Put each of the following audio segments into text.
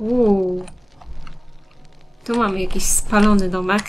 Uuu. Tu mamy jakiś spalony domek.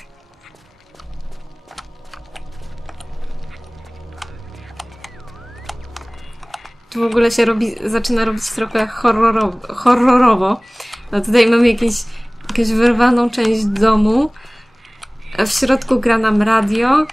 Tu w ogóle się robi, zaczyna robić trochę horrorowo. horrorowo. No tutaj mamy jakieś, jakąś wyrwaną część domu. W środku gra nam radio.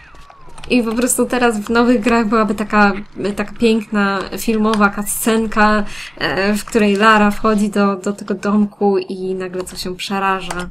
I po prostu teraz w nowych grach byłaby taka, taka piękna filmowa cutscenka, e, w której Lara wchodzi do, do tego domku i nagle coś się przeraża.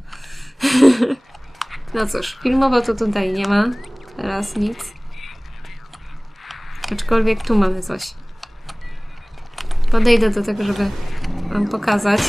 no cóż, filmowo to tutaj nie ma. Teraz nic. Aczkolwiek tu mamy coś. Podejdę do tego, żeby wam pokazać.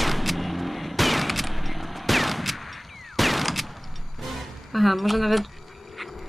Aha, może nawet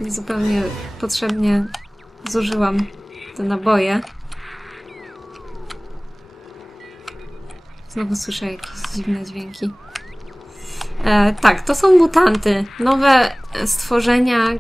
zupełnie potrzebnie zużyłam te naboje. Znowu słyszę jakieś dziwne dźwięki. E, tak, to są mutanty. Nowe stworzenia e,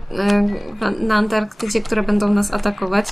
na Antarktydzie, które będą nas atakować.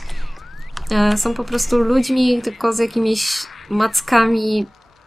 E, są po prostu ludźmi, tylko z jakimiś mackami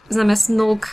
zamiast nóg,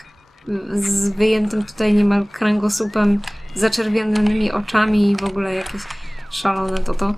z wyjętym tutaj niemal kręgosłupem, zaczerwionymi oczami i w ogóle jakieś szalone to to.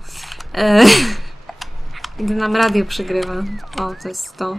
E, gdy nam radio przygrywa. O, to jest to.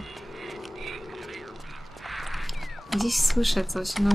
Gdzieś słyszę coś, no.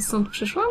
Stąd przyszłam?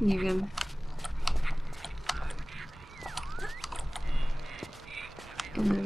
Nie wiem.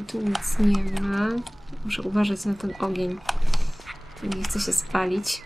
Tu nic nie ma. Muszę uważać na ten ogień. Nie chcę się spalić.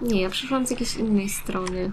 Nie, ja przyszłam z jakiejś innej strony.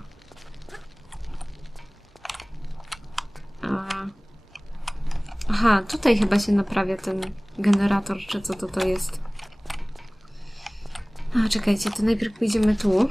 Aha, tutaj chyba się naprawia ten generator, czy co to to jest. A, czekajcie, to najpierw pójdziemy tu.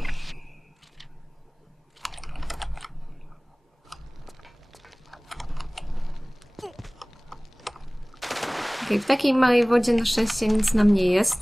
Okej, w takiej małej wodzie na szczęście nic nam nie jest.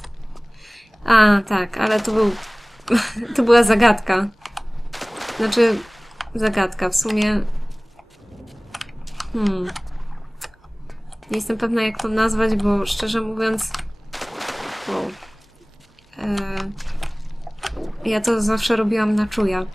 A, tak, ale to był... to była zagadka. Znaczy, zagadka. W sumie... Hmm... Nie jestem pewna, jak to nazwać, bo szczerze mówiąc... Wow. Eee, ja to zawsze robiłam na czuja.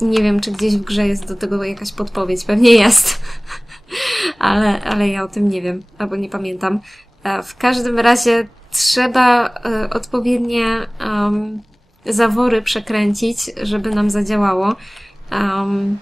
Nie wiem, czy gdzieś w grze jest do tego jakaś podpowiedź. Pewnie jest. ale, ale ja o tym nie wiem, albo nie pamiętam. E, w każdym razie trzeba e, odpowiednie um, zawory przekręcić, żeby nam zadziałało. Um,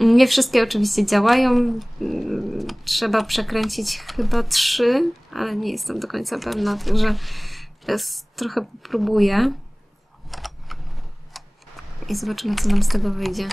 nie wszystkie oczywiście działają. Mm, Trzeba przekręcić chyba trzy, ale nie jestem do końca pewna, także trochę próbuję. I zobaczymy, co nam z tego wyjdzie.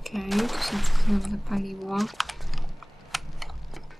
Okej, tu się coś nam zapaliło.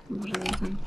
Może nie ten.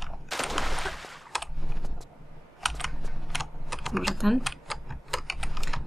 Może ten?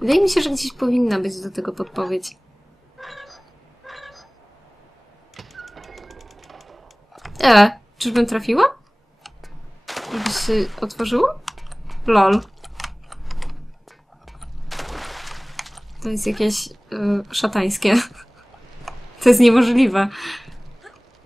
Wydaje mi się, że gdzieś powinna być do tego podpowiedź. E, czyżbym trafiła? Żeby się otworzyło? Lol. To jest jakieś y, szatańskie. To jest niemożliwe.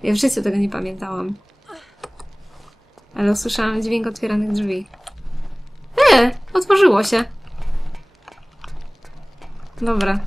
Ja w życiu tego nie pamiętałam. Ale usłyszałam dźwięk otwieranych drzwi. E, otworzyło się. Dobra.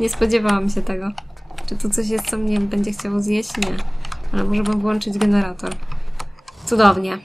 Nie spodziewałam się tego. Czy tu coś jest, co mnie będzie chciało zjeść? Nie. Ale możemy włączyć generator. Cudownie.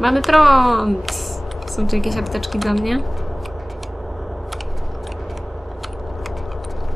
Mamy prąd! Są tu jakieś apteczki dla mnie?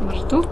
Może tu?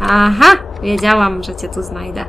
Aha! Wiedziałam, że cię tu znajdę.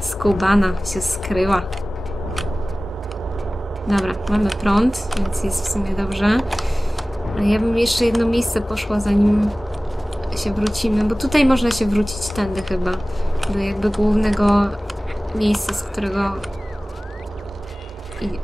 Skubana się skryła. Dobra, mamy prąd, więc jest w sumie dobrze. Ja bym jeszcze jedno miejsce poszła, zanim się wrócimy, bo tutaj można się wrócić tędy chyba. Do jakby głównego miejsca, z którego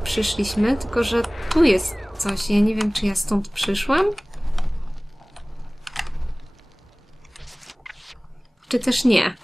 przyszliśmy, tylko że tu jest coś. Ja nie wiem, czy ja stąd przyszłam? Czy też nie?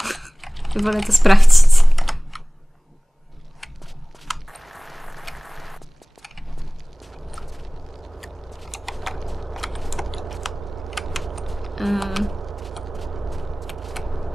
Wolę to sprawdzić.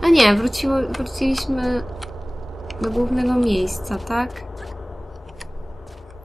A nie, wróciło, wróciliśmy do głównego miejsca, tak?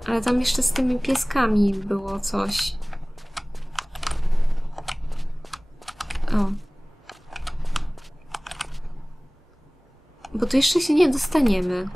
Ale tam jeszcze z tymi pieskami było coś. O. Bo tu jeszcze się nie dostaniemy.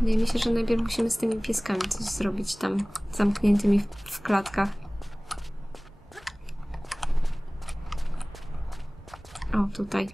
Wydaje mi się, że najpierw musimy z tymi pieskami coś zrobić tam, zamkniętymi w, w klatkach. Tutaj.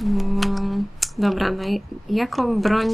Mm, dobra, no jaką broń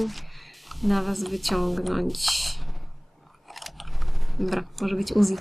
na was wyciągnąć? Dobra, może być Uzi.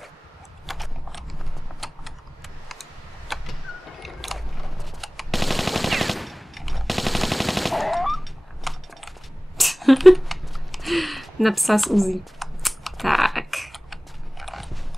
na psa z Uzi.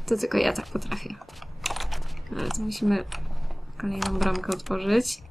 To tylko ja tak potrafię. Ale to musimy kolejną bramkę otworzyć.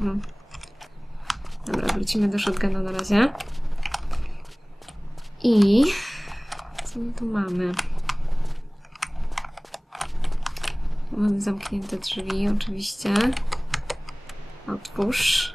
No. Dobra, wrócimy do shotguna na razie. I... Co my tu mamy? Mamy zamknięte drzwi, oczywiście. Otwórz.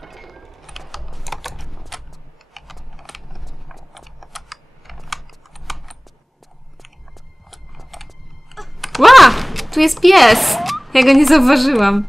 Ła! Tu jest pies! Ja go nie zauważyłam.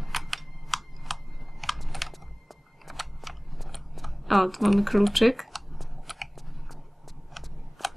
O, tu mamy kluczyk.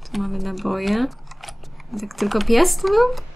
Tu mamy naboje. Tak tylko pies tu był?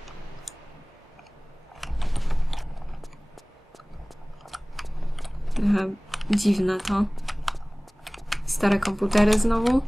Aha, dziwne to. Stare komputery znowu.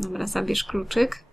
Dobra, zabierz kluczyk.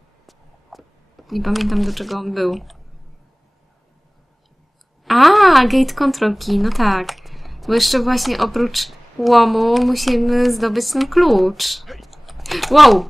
Nie pamiętam do czego on był. A, gate control key, no tak. Bo jeszcze właśnie oprócz łomu musimy zdobyć ten klucz. Wow!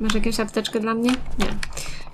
Masz jakąś apteczkę dla mnie? Nie.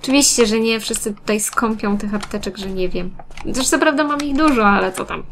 Oczywiście, że nie. Wszyscy tutaj skąpią tych apteczek, że nie wiem. Też co prawda mam ich dużo, ale co tam.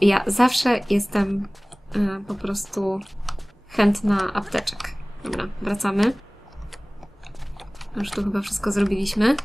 Ja zawsze jestem y, po prostu chętna apteczek. Dobra, wracamy. Już tu chyba wszystko zrobiliśmy.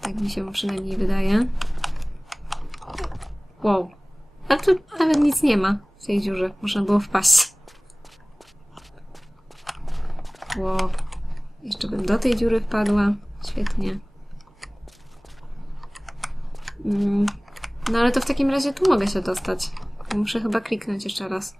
Tak mi się przynajmniej wydaje. Wow. A tu nawet nic nie ma w tej dziurze. Można było wpaść. Wow. Jeszcze bym do tej dziury wpadła. Świetnie. Mm. No ale to w takim razie tu mogę się dostać. Muszę chyba kliknąć jeszcze raz.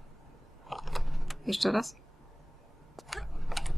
Jeszcze raz?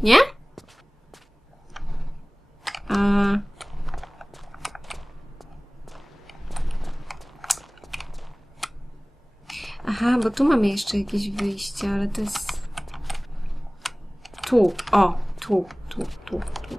Nie? A... Aha, bo tu mamy jeszcze jakieś wyjście, ale to jest... Tu, o, tu, tu, tu, tu.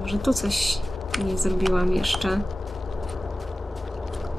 Może tu coś nie zrobiłam jeszcze.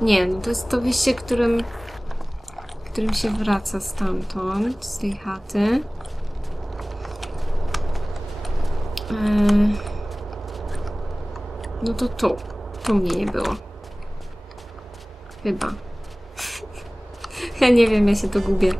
Nie, no to jest to wyjście, którym którym się wraca stamtąd, z tej chaty. Eee... No to tu. Tu mnie nie było. Chyba. ja nie wiem, ja się tu gubię.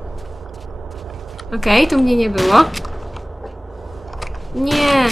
Okej, okay, tu mnie nie było. Nie!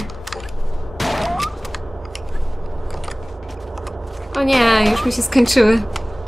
O nie, już mi się skończyły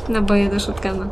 naboje do shotguna.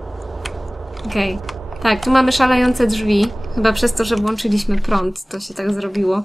Okej. Okay. Tak, tu mamy szalejące drzwi. Chyba przez to, że włączyliśmy prąd, to się tak zrobiło.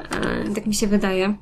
E, tak mi się wydaje.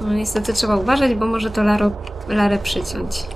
No niestety trzeba uważać, bo może to laro, larę przyciąć.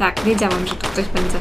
Tak, wiedziałam, że tu ktoś będzie.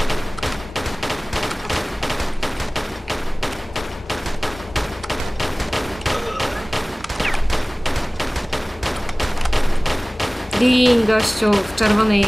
Lin, gościu, w czerwonej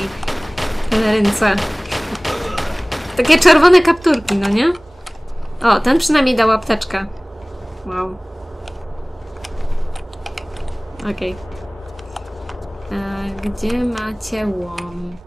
pelerynce. Takie czerwone kapturki, no nie? O, ten przynajmniej dał apteczkę. Wow. Okej. E, Gdzie macie łom?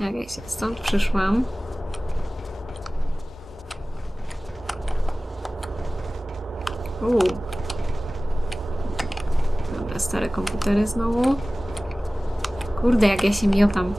Jak ja się stąd przyszłam? Uuu. Dobra, stare komputery znowu. Kurde, jak ja się miotam.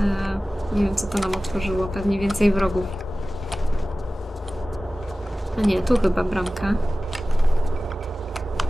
E, nie wiem, co to nam otworzyło. Pewnie więcej wrogów. A nie, tu chyba bramka.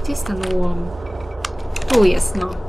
Gdzie jest ten łom? Tu jest, no.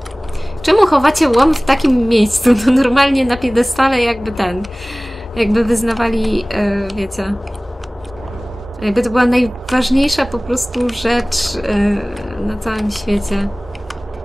Czemu chowacie łom w takim miejscu? No normalnie na piedestale jakby ten... Jakby wyznawali, e, wiecie... Jakby to była najważniejsza po prostu rzecz e, na całym świecie.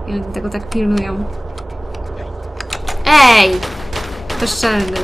I oni tego tak pilnują. Ej! Bezczelny.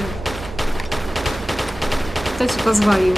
Kto ci pozwolił?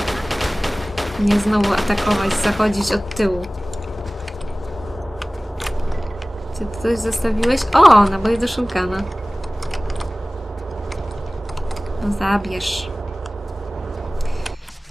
Mnie znowu atakować, zachodzić od tyłu. Czy ty coś zostawiłeś? O, naboje do szukana. No zabierz.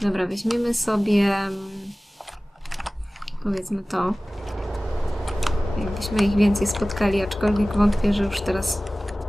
Dobra, weźmiemy sobie... mm, Powiedzmy to. Jakbyśmy ich więcej spotkali, aczkolwiek wątpię, że już teraz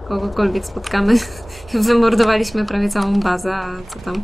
kogokolwiek spotkamy. Wymordowaliśmy prawie całą bazę, a co tam?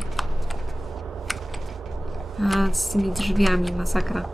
A, z tymi drzwiami, masakra.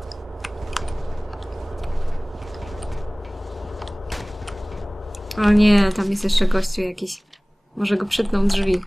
O nie, tam jest jeszcze gościu jakiś. Może go przytną drzwi.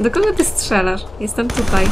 Do kogo ty strzelasz? Jestem tutaj.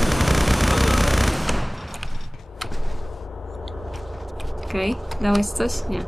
Okej, dałeś coś? Nie.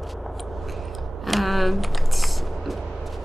C-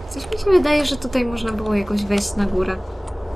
coś mi się wydaje, że tutaj można było jakoś wejść na górę.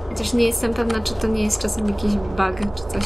Chociaż nie jestem pewna, czy to nie jest czasem jakiś bug, czy coś.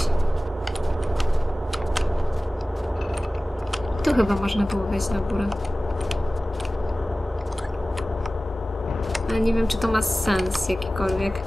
Tu chyba można było wejść na górę. Ale nie wiem, czy to ma sens jakikolwiek.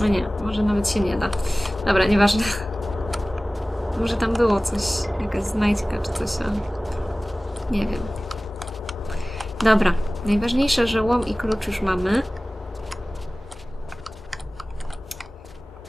No nie, może nawet się nie da. Dobra, nieważne. Może tam było coś, jakaś znajdźka czy coś, ale nie wiem. Dobra, najważniejsze, że łom i klucz już mamy.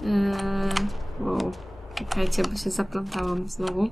Eee, wow. Czekajcie, bo się zaplątałam znowu.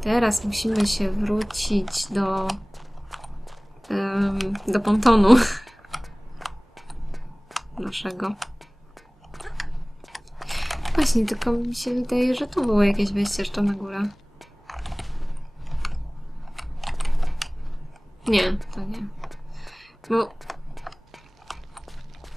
Teraz musimy się wrócić do em, do pontonu naszego. Właśnie, tylko mi się wydaje, że tu było jakieś wejście jeszcze na górę. Nie, to nie. Bo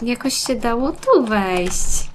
jakoś się dało tu wejść.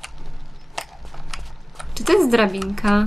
Czy to jest drabinka?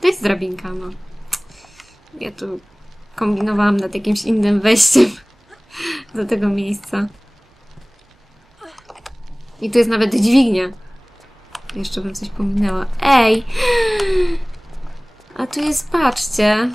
To jest drabinka, no. Ja tu kombinowałam nad jakimś innym wejściem do tego miejsca. I tu jest nawet dźwignia. Jeszcze bym coś pominęła. Ej! A tu jest, patrzcie.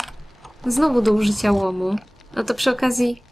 Znowu do użycia łomu. No to przy okazji...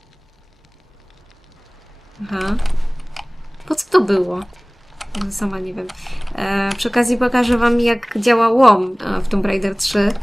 Aha. Po co to było? No, Sama nie wiem. E, przy okazji pokażę wam, jak działa łom e, w Tomb Raider 3. E,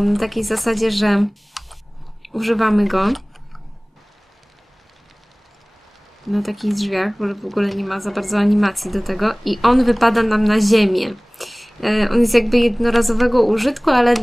w takiej zasadzie, że używamy go na takich drzwiach, bo w ogóle nie ma za bardzo animacji do tego i on wypada nam na ziemię. E, On jest jakby jednorazowego użytku, ale e,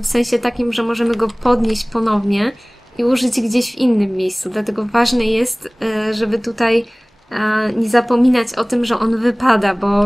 w sensie takim, że możemy go podnieść ponownie i użyć gdzieś w innym miejscu. Dlatego ważne jest, e, żeby tutaj nie zapominać o tym, że on wypada, bo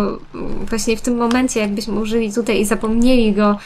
właśnie w tym momencie, jakbyśmy użyli tutaj i zapomnieli go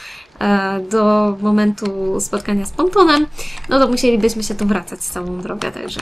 do momentu spotkania z pontonem, no to musielibyśmy się tu wracać całą drogę, także.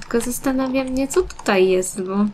Tylko zastanawiam mnie, co tutaj jest, bo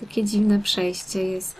takie dziwne przejście jest.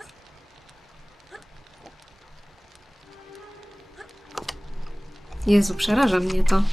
Jezu, przeraża mnie to.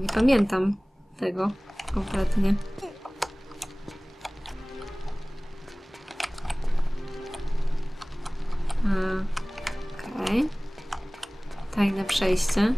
Nie pamiętam tego kompletnie. Okej. Tajne przejście.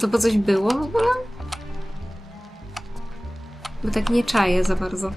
To po coś było w ogóle? Bo tak nie czaję za bardzo.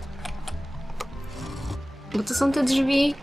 Bo to są te drzwi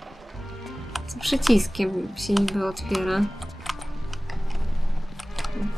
z przyciskiem się niby otwiera.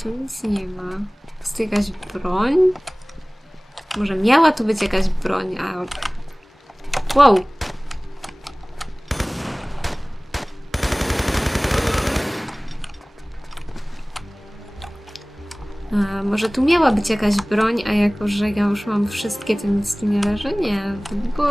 Tu nic nie ma. Jest tu jakaś broń? Może miała tu być jakaś broń, a... Wow! Może tu miała być jakaś broń, a jako, że ja już mam wszystkie, to nic tu nie leży? Nie, bo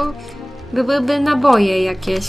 byłyby naboje jakieś.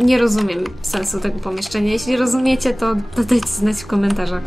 Nie rozumiem sensu tego pomieszczenia. Jeśli rozumiecie, to dodajcie znać w komentarzach.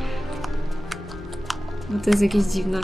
Bo to jest jakieś dziwne.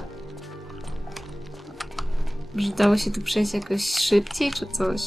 Że dało się tu przejść jakoś szybciej, czy coś?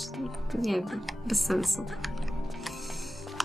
Nie wiem. Bez sensu.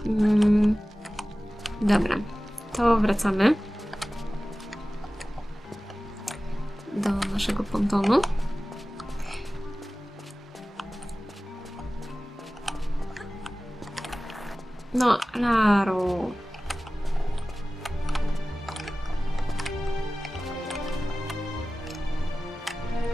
Mm. Dobra. To wracamy. Do naszego pontonu. No, Laro.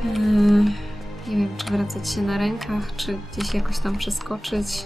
Yy, nie wiem, czy wracać się na rękach, czy gdzieś jakoś tam przeskoczyć.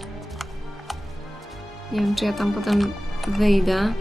Nie wiem, czy ja tam potem wyjdę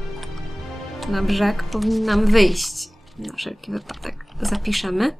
na brzeg. Powinnam wyjść. Na wszelki wypadek. Zapiszemy.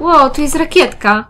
Ło, tu jest rakietka.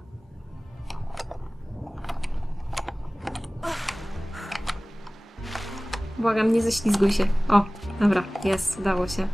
Błagam, nie ześlizguj się. O, dobra, jest, udało się.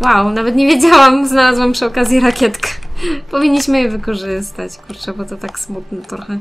Wow, nawet nie wiedziałam, znalazłam przy okazji rakietkę. Powinniśmy je wykorzystać, kurczę, bo to tak smutno trochę.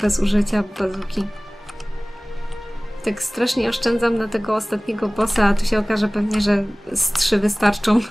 Bez użycia bazuki. Tak strasznie oszczędzam na tego ostatniego bossa, a tu się okaże pewnie, że z trzy wystarczą.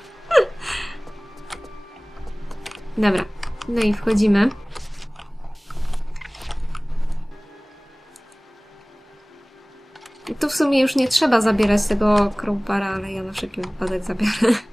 Dobra, no i wchodzimy. Tu w sumie już nie trzeba zabierać tego crowbara, ale ja na wszelki wypadek zabiorę.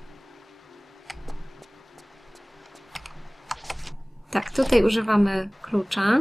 Tak, tutaj używamy klucza.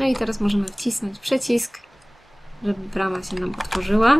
No i teraz możemy wcisnąć przycisk, żeby brama się nam otworzyła.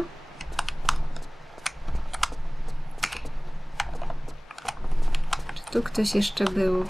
Czy tu ktoś jeszcze był?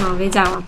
No, wiedziałam.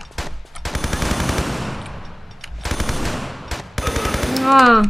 O!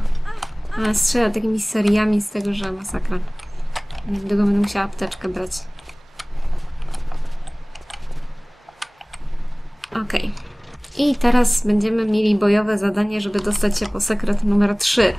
Ale strzela takimi seriami z tego, że masakra. Dlatego będę musiała apteczkę brać. Okej. I teraz będziemy mieli bojowe zadanie, żeby dostać się po sekret numer 3.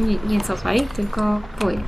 Nie, nie cofaj, tylko pój. Eee,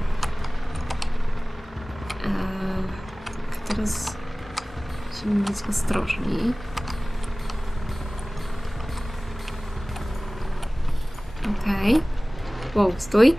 teraz musimy być ostrożni. Okej. Wow, stój.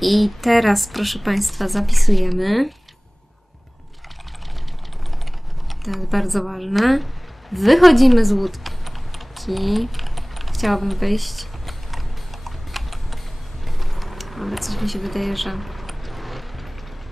I teraz, proszę Państwa, zapisujemy. To jest bardzo ważne. Wychodzimy z łódki. Chciałabym wyjść. Ale coś mi się wydaje, że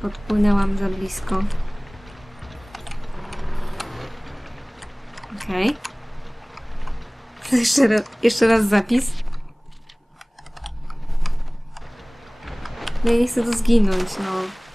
podpłynęłam za blisko. Okej. Okay. Jeszcze, raz, jeszcze raz zapis. Nie chcę tu zginąć, no.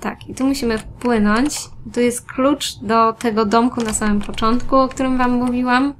Tak, i tu musimy wpłynąć. Tu jest klucz do tego domku na samym początku, o którym wam mówiłam.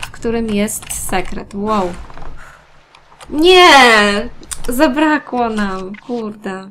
W którym jest sekret. Wow. Nie! Zabrakło nam. Kurde.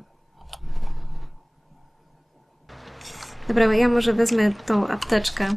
Dobra, ja może wezmę tą apteczkę.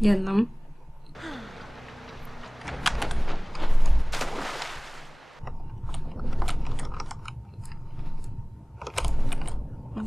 Jedną.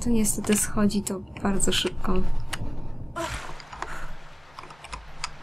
Niestety schodzi to bardzo szybko.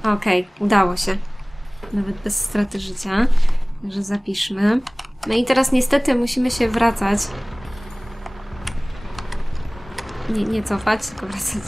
Okej, okay, udało się. Nawet bez straty życia. Także zapiszmy. No i teraz niestety musimy się wracać. Nie, nie cofać, tylko wracać.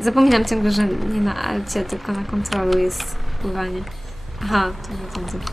Zapominam ciągle, że nie na alcie, tylko na kontrolu jest pływanie. Aha, to nie tędy.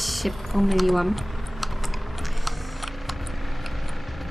się pomyliłam.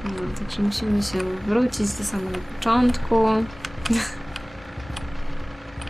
No, także musimy się wrócić do samego początku,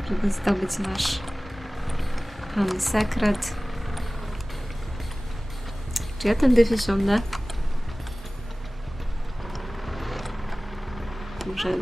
żeby zdobyć nasz kochany sekret. Czy ja tędy wysiądę? Może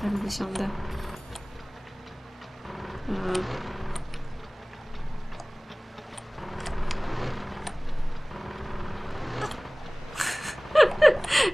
tak wysiądę. A.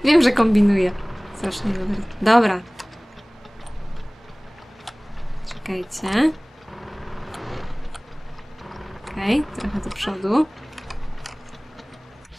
Wiem, że kombinuję. Strasznie dobry. Dobra. Czekajcie. Okej, okay, trochę do przodu.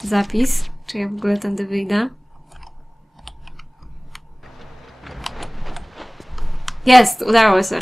Zapis. Czy ja w ogóle tędy wyjdę? Jest! Udało się.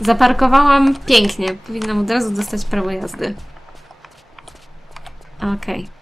Zaparkowałam pięknie. Powinnam od razu dostać prawo jazdy. Okej. Okay.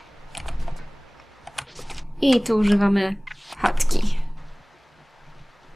I tu używamy chatki.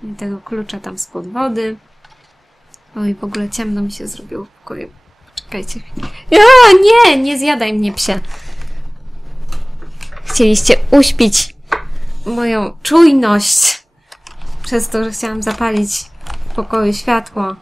I tego klucza tam spod wody. Oj, w ogóle ciemno mi się zrobiło w pokoju. Czekajcie. Ja, nie! Nie zjadaj mnie, psie. Chcieliście uśpić moją czujność przez to, że chciałam zapalić w pokoju światło.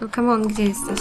No come on, gdzie jesteś?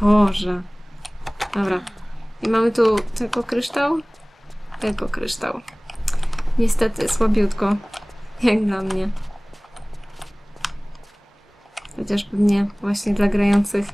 Boże. Dobra. I mamy tu tylko kryształ? Tylko kryształ. Niestety, słabiutko. Jak dla mnie. Chociaż pewnie właśnie dla grających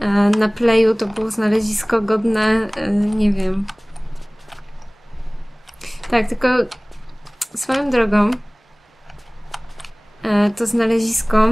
e, na playu to było znalezisko godne, e, nie wiem. Tak, tylko swoją drogą e, to znalezisko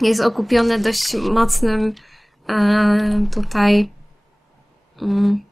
jest okupione dość mocnym tutaj mm,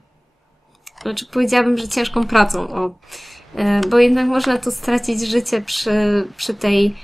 znaczy powiedziałabym, że ciężką pracą, o. Bo jednak można tu stracić życie przy, przy tej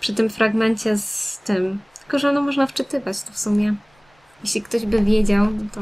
przy tym fragmencie z tym. Tylko, że ono można wczytywać w sumie. Jeśli ktoś by wiedział, no to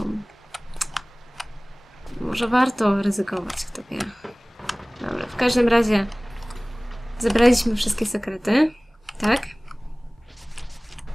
może warto ryzykować, kto wie. Dobra, w każdym razie zebraliśmy wszystkie sekrety, tak?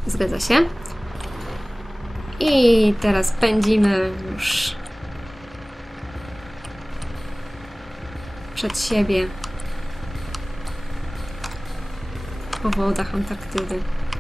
Zgadza się. I teraz pędzimy już przed siebie po wodach Antarktydy.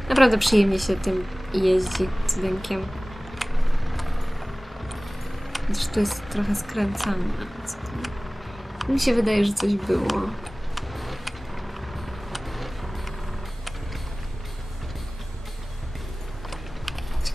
Naprawdę przyjemnie się tym jeździ cydynkiem. Chociaż tu jest trochę skręcane. Mi się wydaje, że coś było.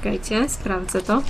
Czekajcie, sprawdzę to.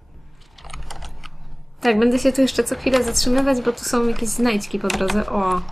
tak, będę się tu jeszcze co chwilę zatrzymywać, bo tu są jakieś znajdźki po drodze. O!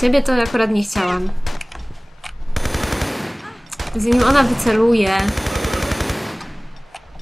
Ciebie to akurat nie chciałam. Zanim ona wyceluje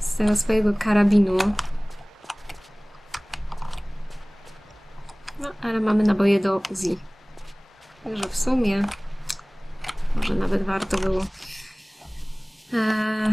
z tego swojego karabinu. No, ale mamy naboje do Uzi. Także w sumie może nawet warto było. Eee...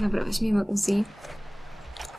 Dobra, weźmiemy Uzi.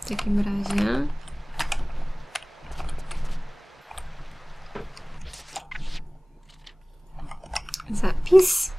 W takim razie. Zapis.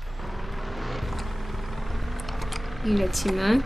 I lecimy.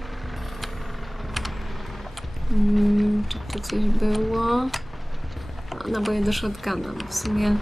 Hmm, czy tu coś było? No, naboje do shotguna. No w sumie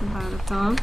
warto.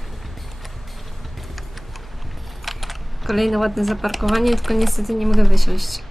Kolejne ładne zaparkowanie, tylko niestety nie mogę wysiąść.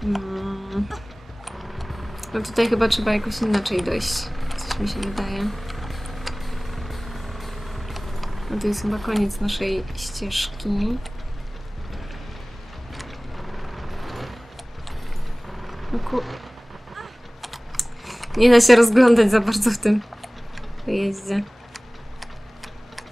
Hmm. No tutaj chyba trzeba jakoś inaczej dojść. Coś mi się wydaje. No to jest chyba koniec naszej ścieżki. No ku... Nie da się rozglądać za bardzo w tym wyjeździe.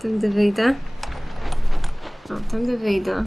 Tędy wyjdę. O, tędy wyjdę.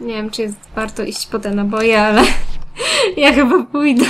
Nie wiem, czy jest warto iść po te naboje, ale ja chyba pójdę.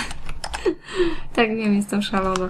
tak wiem, jestem szalona.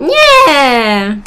Nie!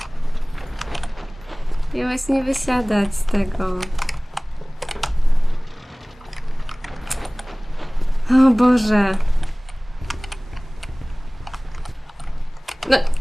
Miałaś nie wysiadać z tego. O Boże.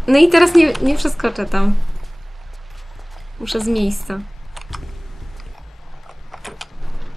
No, i teraz nie, nie przeskoczę tam. Muszę z miejsca.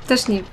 Też nie.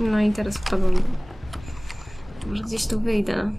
No i teraz wpadłam. Może gdzieś tu wyjdę.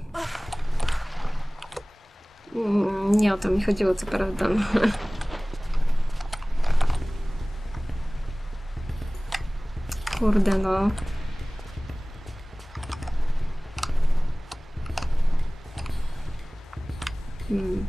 Mm, Nie o to mi chodziło, co prawda. Kurde no. Hmm.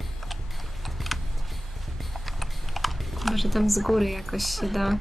Tam z góry jakoś się da.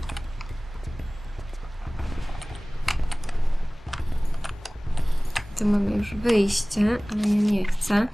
Tu mamy już wyjście, ale ja nie chcę.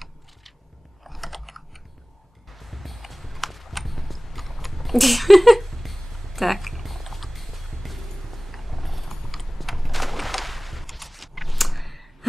tak.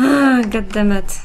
Ah, goddammit.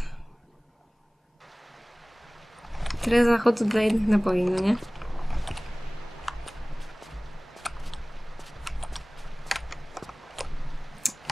Tyle zachodu dla jednych naboi, no nie?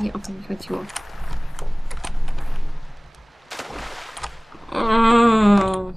Nie o to mi chodziło. Mm.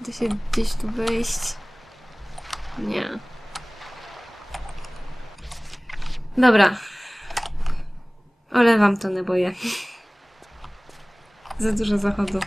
Da się gdzieś tu wejść? Nie. Dobra. Olewam to naboje. Za dużo zachodu.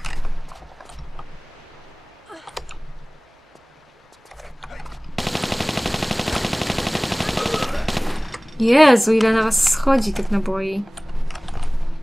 Jezu, ile na was schodzi tych naboi.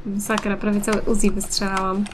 Masakra, prawie cały Uzi wystrzelałam.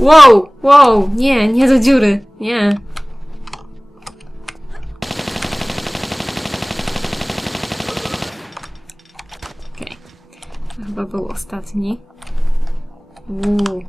Wow, wow, nie, nie do dziury, nie. Okej, to chyba był ostatni. Uuu.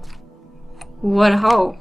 Warhol.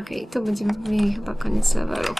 Okej, tu będziemy mieli chyba koniec levelu.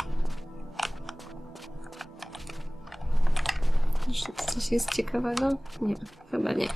Jeszcze coś jest ciekawego? Nie, chyba nie.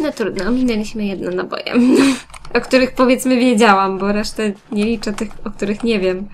No trudno, ominęliśmy jedno naboje. o których powiedzmy wiedziałam, bo resztę nie liczę tych, o których nie wiem.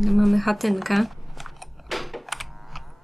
No, mamy chatynkę.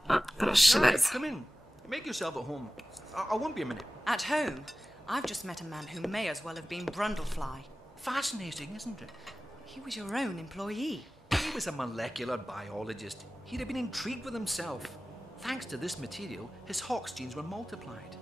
O, proszę Right, bardzo. come in. Make yourself at home. I, I won't be a minute. At home, I've just met a man who may as well have been Brundlefly. Fascinating, isn't it? He was your own employee. He was a molecular biologist. He'd have been intrigued with himself. Thanks to this material, his Hox genes were multiplied.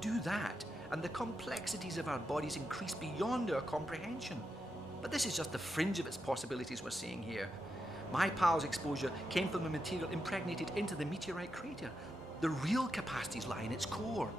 Do that, and the complexities of our bodies increase beyond our comprehension. But this is just the fringe of its possibilities we're seeing here. My pal's exposure came from the material impregnated into the meteorite crater. The real capacities lie in its core,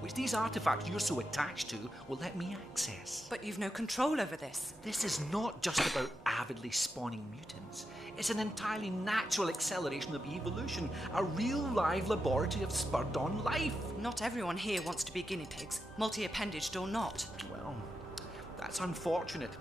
which these artifacts you're so attached to will let me access. But you've no control over this. This is not just about avidly spawning mutants. It's an entirely natural acceleration of evolution, a real live laboratory of spurred on life. Not everyone here wants to be guinea pigs, multi appendaged or not. Well, that's unfortunate.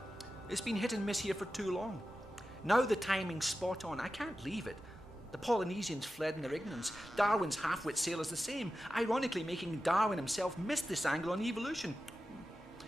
It's been hit and miss here for too long. Now the timing's spot on. I can't leave it. The Polynesians fled in their ignorance. Darwin's half-wit sailors the same, ironically making Darwin himself miss this angle on evolution.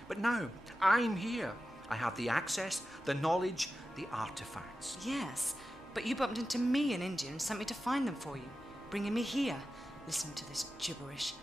But now, I'm here. I have the access, the knowledge, the artifacts. Yes, but you bumped into me in India and sent me to find them for you, bringing me here. Listen to this gibberish.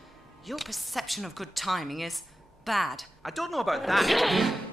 Your perception of good timing is bad. I don't know about that.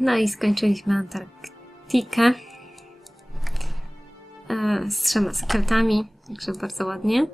no i skończyliśmy Antarktykę. E, z trzema sekretami, także bardzo ładnie.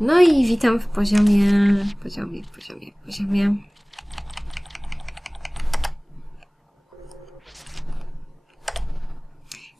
No i witam w poziomie, poziomie, poziomie, poziomie.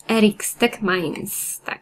Eric's Tech Mines, tak.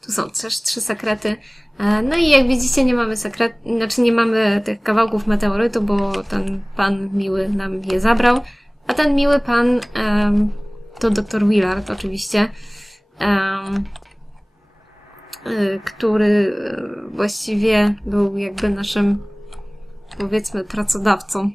Tu są też trzy sekrety. E, No i jak widzicie, nie mamy sekret, znaczy nie mamy tych kawałków meteorytu, bo ten pan miły nam je zabrał. A ten miły pan em, to dr Willard oczywiście, y, który y, właściwie był jakby naszym powiedzmy pracodawcą.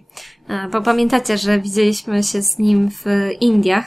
E, Bo pamiętacie, że widzieliśmy się z nim w Indiach.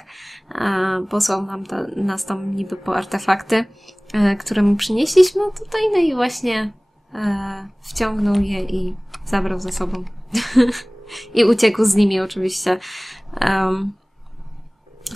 E, Posłał nam ta, nas tam niby po artefakty, e, które mu przynieśliśmy tutaj, no i właśnie e, wciągnął je i zabrał ze sobą. I uciekł z nimi oczywiście. Em,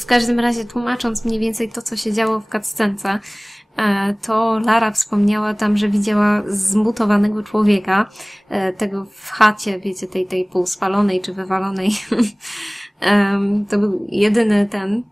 w każdym razie tłumacząc mniej więcej to, co się działo w cutscence, e, to Lara wspomniała tam, że widziała zmutowanego człowieka, e, tego w chacie, wiecie, tej, tej półspalonej czy wywalonej. To był jedyny ten,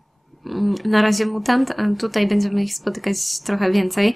mm, na razie mutant, a tutaj będziemy ich spotykać trochę więcej.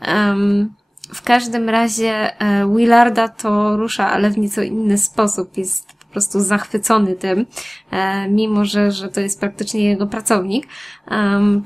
Em, w każdym razie e, Willarda to rusza, ale w nieco inny sposób. Jest po prostu zachwycony tym, e, mimo że, że to jest praktycznie jego pracownik.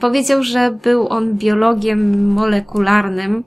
Powiedział, że był on biologiem molekularnym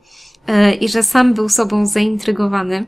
e, i że sam był sobą zaintrygowany.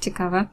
Ciekawe.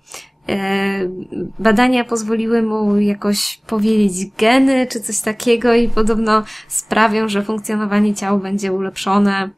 Badania pozwoliły mu jakoś powiedzieć geny czy coś takiego i podobno sprawią, że funkcjonowanie ciał będzie ulepszone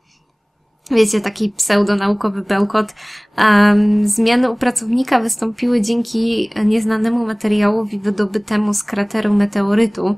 wiecie, taki pseudonaukowy bełkot. Um, zmiany u pracownika wystąpiły dzięki nieznanemu materiałowi wydobytemu z krateru meteorytu.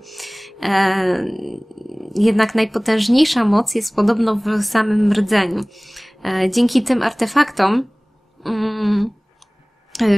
Jednak najpotężniejsza moc jest podobno w samym rdzeniu. E, dzięki tym artefaktom, mm,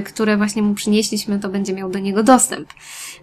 które właśnie mu przynieśliśmy, to będzie miał do niego dostęp.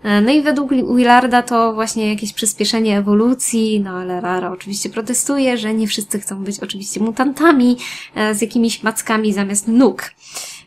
E, No i według Willarda to właśnie jakieś przyspieszenie ewolucji, no ale Lara oczywiście protestuje, że nie wszyscy chcą być oczywiście mutantami e, z jakimiś mackami zamiast nóg.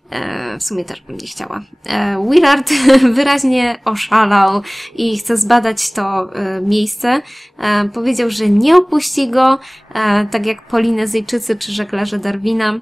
E, W sumie też bym nie chciała. E, Willard wyraźnie oszalał i chce zbadać to e, miejsce. E, Powiedział, że nie opuści go, e, tak jak Polinezyjczycy czy żeglarze Darwina,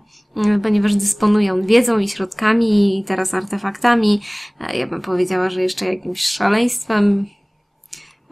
ponieważ dysponują wiedzą i środkami i teraz artefaktami. E, Ja bym powiedziała, że jeszcze jakimś szaleństwem.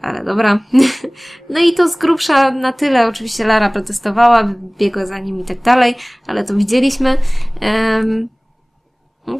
Ale dobra. No i to z grubsza na tyle. Oczywiście Lara protestowała, biegła za nim i tak dalej, ale to widzieliśmy.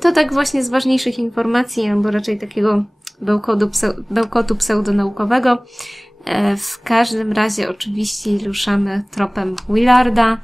To tak właśnie z ważniejszych informacji, albo raczej takiego bełkotu, bełkotu pseudonaukowego. E, W każdym razie oczywiście ruszamy tropem Willarda,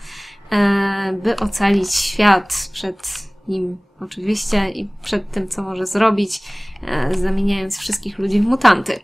by ocalić świat przed nim oczywiście i przed tym, co może zrobić, e, zamieniając wszystkich ludzi w mutanty.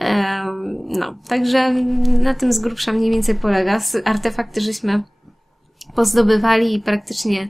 E, No, także na tym z grubsza mniej więcej polega. Artefakty żeśmy pozdobywali i praktycznie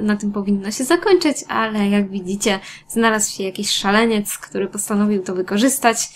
na tym powinno się zakończyć, ale jak widzicie, znalazł się jakiś szaleniec, który postanowił to wykorzystać.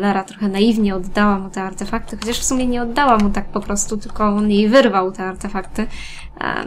Lara trochę naiwnie oddała mu te artefakty, chociaż w sumie nie oddała mu tak po prostu, tylko on jej wyrwał te artefakty.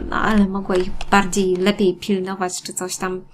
No ale mogła ich bardziej, lepiej pilnować, czy coś tam.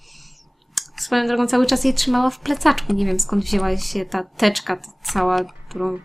Swoją drogą cały czas je trzymała w plecaczku. Nie wiem skąd wzięła się ta teczka, ta cała, którą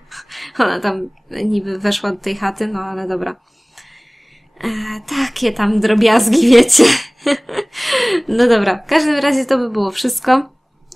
ona tam niby weszła do tej chaty, no ale dobra. E, takie tam drobiazgi, wiecie. no dobra, w każdym razie to by było wszystko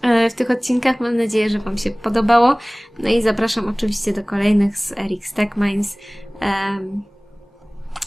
e, w tych odcinkach. Mam nadzieję, że Wam się podobało. No i zapraszam oczywiście do kolejnych z Eric's Tech Minds. Em,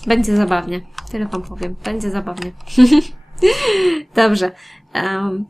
będzie zabawnie. Tyle Wam powiem. Będzie zabawnie. Dobrze.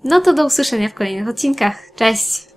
No to do usłyszenia w kolejnych odcinkach. Cześć!